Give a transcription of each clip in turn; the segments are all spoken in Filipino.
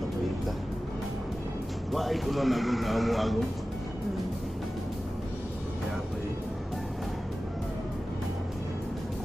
Papaita. Wa ay kuno na agong naamo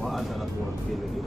आजारात ओळख केलेली.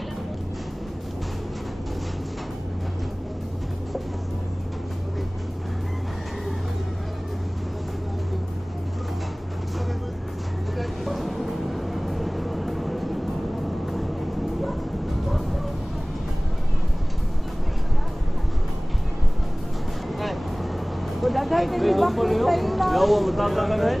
Dahil kami bakit sa ila. Yawa, matata ka na eh.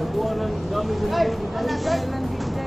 Nakuha ng gamit sa ila. Ay, ng DJ.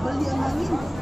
Bali ang hangin.